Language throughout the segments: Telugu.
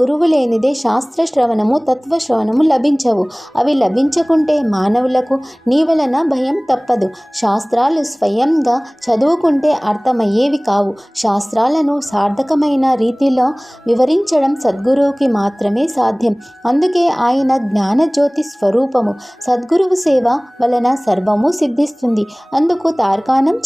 గురువు లేనిదే శాస్త్ర శ్రవణము తత్వ శ్రవణము లభించవు. అవి లభించకుంటే మానవులకు నీ వలన భయం తప్పదు. శాస్త్రాలు స్వయంగా చదువుకుంటే అర్థమయ్యేవి కావు. శాస్త్రాలను సార్థకమైన రీతిలో వివరించడం సద్గురువుకి మాత్రమే సాధ్యం. అందుకే ఆయన జ్ఞానజ్యోతి స్వరూపము. సద్గురువు సేవ వలన సర్వము సిద్ధిస్తుంది. అందుకు తార్కాణం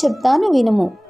చెప్తాను వినుము.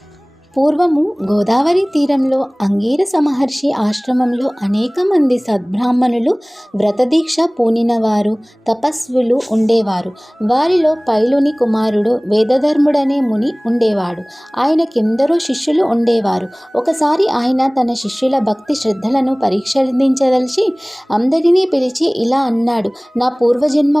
పూర్వము గోదావరి తీరంలో అంగీరస మహర్షి ఆశ్రమంలో అనేక మంది సద్బ్రాహ్మణులు వ్రతదీక్ష పూనినవారు తపస్సులు ఉండేవారు. వారిలో పైలుని కుమారుడు వేదధర్ముడనే ముని ఉండేవాడు. ఆయనకెందరో శిష్యులు ఉండేవారు. ఒకసారి ఆయన తన శిష్యుల భక్తి శ్రద్ధలను పరీక్షించదలిచి అందరినీ పిలిచి ఇలా అన్నాడు నా పూర్వజన్మ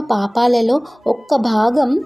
పాపాలలో ఒక్క భాగం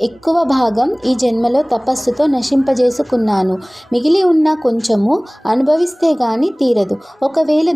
ఎక్కువ భాగం ఈ జన్మలో తపస్సుతో నశింపజేసుకున్నాను. మిగిలి ఉన్న కొంచెము అనుభవిస్తే గాని తీరదు. ఒకవేళ